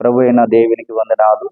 ప్రభు అయిన దేవునికి వందనాలు.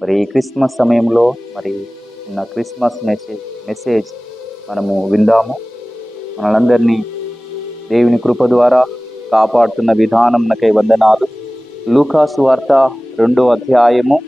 మరి ఈ క్రిస్మస్ సమయంలో మరి చిన్న క్రిస్మస్ మెసేజ్ మెసేజ్ మనము విందాము. మనలందరినీ దేవుని కృప ద్వారా కాపాడుతున్న విధానం నాకై వందనాలు. లూకాసు వార్త రెండో అధ్యాయము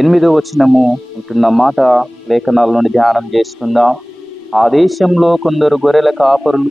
ఎనిమిదో వచనము ఉంటున్న మాట లేఖనాల నుండి ధ్యానం చేసుకుందాం ఆ దేశంలో కొందరు గొర్రెల కాపరులు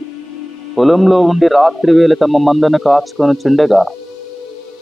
పొలంలో ఉండి రాత్రి వేళ తమ మందను కాచుకొని చుండగా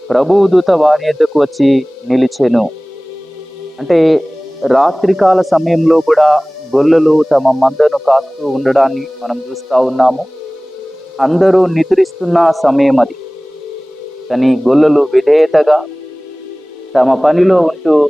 ప్రభువుదూత వారి ఎద్దకు వచ్చి నిలిచెను. అంటే రాత్రికాల సమయంలో కూడా గొల్లలు తమ మందను కాస్తూ ఉండడాన్ని మనం చూస్తూ ఉన్నాము. అందరూ నిద్రిస్తున్న సమయం అది. కానీ గొల్లలు విధేయతగా తమ పనిలో ఉంటూ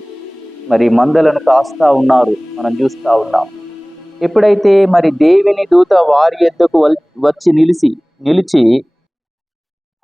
మరి మందలను కాస్తా ఉన్నారు మనం చూస్తూ ఉన్నాం. ఎప్పుడైతే మరి దేవుని దూత వారి ఎద్దకు వచ్చి నిలిచి నిలిచి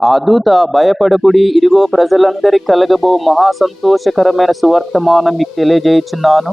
ఆ దూత భయపడకుడి. ఇదిగో ప్రజలందరికీ కలగబో మహా సంతోషకరమైన సువర్తమానం మీకు తెలియజేయుచున్నాను.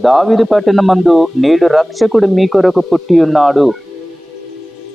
దావిది పట్టణమందు నేడు రక్షకుడు మీ కొరకు పుట్టి ఉన్నాడు.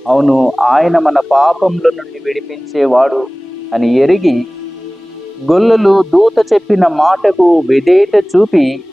అవును ఆయన మన పాపముల నుండి విడిపించేవాడు అని ఎరిగి గొల్లలు దూత చెప్పిన మాటకు విధేయత చూపి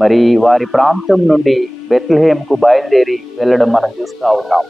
మరి వారి ప్రాంతం నుండి బెత్లహేంకు బయలుదేరి వెళ్ళడం మనం చూస్తూ ఉన్నాం.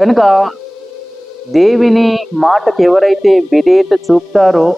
కనుక దేవిని మాటకు ఎవరైతే విధేయత చూపుతారో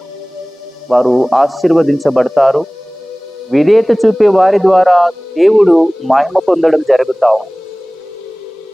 వారు ఆశీర్వదించబడతారు. విధేయత చూపే వారి ద్వారా దేవుడు మహిమ పొందడం జరుగుతా ఉంది.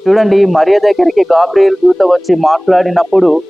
చూడండి మరియ దగ్గరికి గాబ్రియల్ దూత వచ్చి మాట్లాడినప్పుడు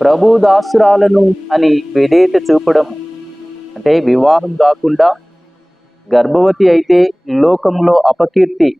ప్రభు దాసురాలను అని విధేయత చూపడం అంటే వివాహం కాకుండా గర్భవతి అయితే లోకంలో అపకీర్తి.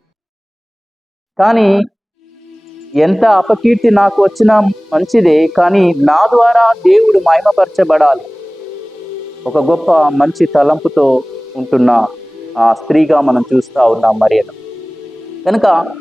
కానీ ఎంత అపకీర్తి నాకు వచ్చినా మంచిదే కానీ నా ద్వారా దేవుడు మహిమపరచబడాలి. ఒక గొప్ప మంచి తలంపుతో ఉంటున్న ఆ స్త్రీగా మనం చూస్తూ ఉన్నాం మరియను కనుక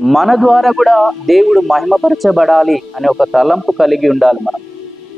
మన ద్వారా కూడా దేవుడు మహిమపరచబడాలి అనే ఒక తలంపు కలిగి ఉండాలి మనం.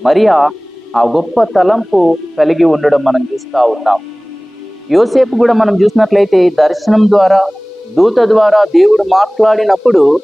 మరియా ఆ గొప్ప తలంపు కలిగి ఉండడం మనం చూస్తూ ఉన్నాం. యోసేపు కూడా మనం చూసినట్లయితే దర్శనం ద్వారా దూత ద్వారా దేవుడు మాట్లాడినప్పుడు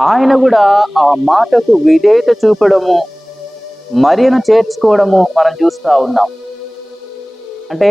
ఆయన కూడా ఆ మాటకు విధేయత చూపడము మరియను చేర్చుకోవడము మనం చూస్తూ ఉన్నాం. అంటే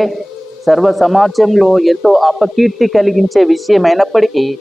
సర్వ సమాజంలో ఎంతో అపకీర్తి కలిగించే విషయం అయినప్పటికీ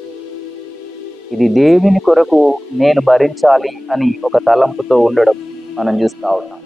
ఇది దేవుని కొరకు నేను భరించాలి అని ఒక తలంపుతో ఉండడం మనం చూస్తూ ఉన్నాం.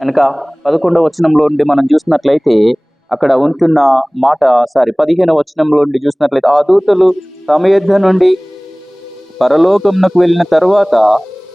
కనుక పదకొండవ వచనంలో నుండి మనం చూసినట్లయితే అక్కడ ఉంటున్న మాట సారీ పదిహేను వచనంలో నుండి చూసినట్లయితే ఆ దూతలు తమ యుద్ధ నుండి పరలోకమునకు వెళ్ళిన తరువాత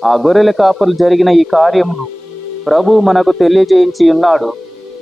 ఆ గొర్రెల కాపలు జరిగిన ఈ కార్యమును ప్రభు మనకు తెలియజేయించి ఉన్నాడు.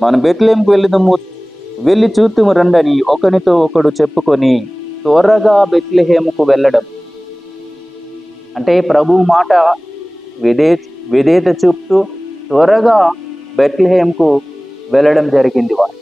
మనం బెత్లేంకు వెళ్ళదము వెళ్ళి చూతుము రండని ఒకనితో ఒకడు చెప్పుకొని త్వరగా బెత్లెహేముకు వెళ్ళడం. అంటే ప్రభు మాట విధే విధేత చూపుతూ త్వరగా బెత్లెహేమ్కు వెళ్ళడం జరిగింది వారు.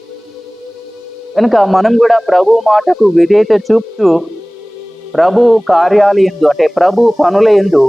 కనుక మనం కూడా ప్రభు మాటకు విధేత చూపుతూ ప్రభు కార్యాలయందు అంటే ప్రభు పనుల ఎందు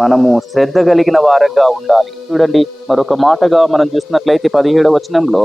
మనము శ్రద్ధ కలిగిన వారంగా ఉండాలి. చూడండి మరొక మాటగా మనం చూసినట్లయితే పదిహేడవ వచనంలో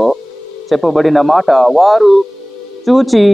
చెప్పబడిన మాట వారు చూచి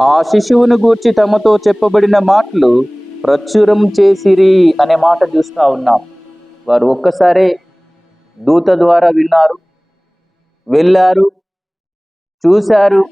ఆ శిశువును గూర్చి తమతో చెప్పబడిన మాటలు ప్రచురం చేసిరి అనే మాట చూస్తూ ఉన్నాం. వారు ఒక్కసారే దూత ద్వారా విన్నారు వెళ్ళారు చూశారు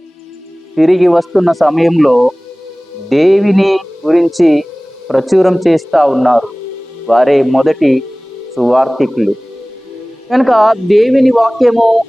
తిరిగి వస్తున్న సమయంలో దేవిని గురించి ప్రచురం చేస్తూ ఉన్నారు. వారే మొదటి సువార్థికులు. కనుక దేవుని వాక్యము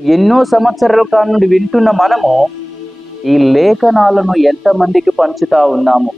ఎన్నో సంవత్సరాల నుండి వింటున్న మనము ఈ లేఖనాలను ఎంతమందికి పంచుతా ఉన్నాము?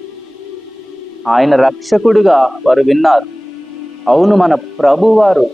ఆయన రక్షకుడుగా వారు విన్నారు. అవును మన ప్రభువారు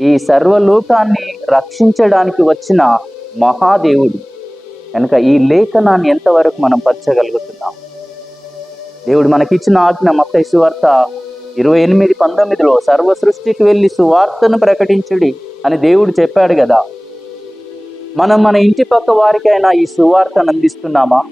ఈ సర్వలోకాన్ని రక్షించడానికి వచ్చిన మహాదేవుడు. కనుక ఈ లేఖనాన్ని ఎంతవరకు మనం పంచగలుగుతున్నాం? దేవుడు మనకిచ్చిన ఆజ్ఞ మత సువార్త ఇరవై ఎనిమిది పంతొమ్మిదిలో సర్వ సృష్టికి వెళ్ళి సువార్తను ప్రకటించుడి అని దేవుడు చెప్పాడు కదా. మనం మన ఇంటి పక్క వారికైనా ఈ సువార్తను అందిస్తున్నామా?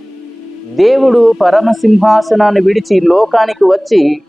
దేవుడు పరమసింహాసనాన్ని విడిచి లోకానికి వచ్చి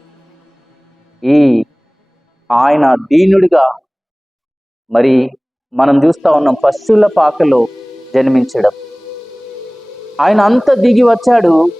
ఈ ఆయన దీనుడిగా మరి మనం చూస్తా ఉన్నాం పశువుల పాకలో జన్మించడం. ఆయన అంత దిగి వచ్చాడు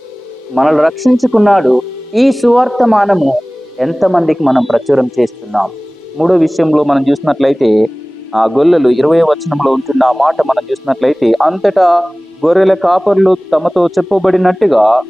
మనల్ని రక్షించుకున్నాడు. ఈ సువార్తమానము ఎంతమందికి మనం ప్రచురం చేస్తున్నాం? మూడో విషయంలో మనం చూసినట్లయితే ఆ గొల్లలు ఇరవై వచనంలో ఉంటున్న ఆ మాట మనం చూసినట్లయితే అంతటా గొర్రెల కాపర్లు తమతో చెప్పబడినట్టుగా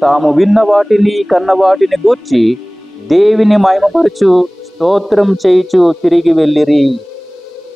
తాము విన్న వాటిని కన్న వాటిని గూర్చి దేవిని మహిమపరచు స్తోత్రం చేయుచు తిరిగి వెళ్ళిరి.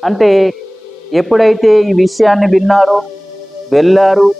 అంటే ఎప్పుడైతే ఈ విషయాన్ని విన్నారో వెళ్ళారు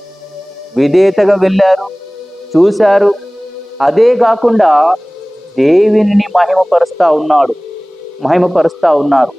విధేతగా వెళ్ళారు చూశారు. అదే కాకుండా దేవునిని మహిమపరుస్తా ఉన్నాడు. మహిమపరుస్తా ఉన్నారు.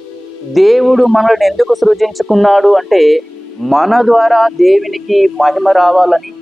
దేవుడు మనల్ని ఎందుకు సృజించుకున్నాడు అంటే మన ద్వారా దేవునికి మహిమ రావాలని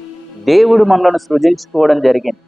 దేవుడు మనల్ని సృజించుకోవడం జరిగింది.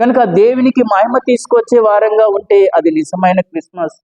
కనుక దేవునికి మహిమ తీసుకొచ్చే వారంగా ఉంటే అది నిజమైన క్రిస్మస్.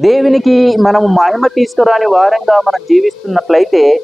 దేవునికి మనము మహిమ తీసుకురాని వారంగా మనం జీవిస్తున్నట్లయితే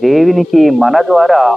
దేవునికి మన ద్వారా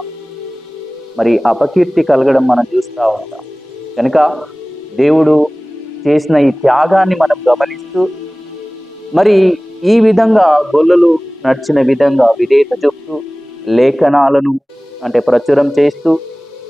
మరి అపకీర్తి కలగడం మనం చూస్తూ ఉంటాం. కనుక దేవుడు చేసిన ఈ త్యాగాన్ని మనం గమనిస్తూ మరి ఈ విధంగా గొల్లలు నడిచిన విధంగా విధేయత చూపుతూ లేఖనాలను అంటే ప్రచురం చేస్తూ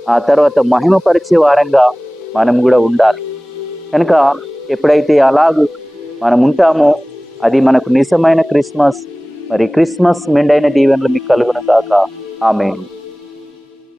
ఆ తర్వాత మహిమపరిచే వారంగా మనం కూడా ఉండాలి. కనుక ఎప్పుడైతే అలాగూ మనం ఉంటామో అది మనకు నిజమైన క్రిస్మస్ మరి క్రిస్మస్ మెండైన దీవెనలు మీకు కలుగును కాక ఆమె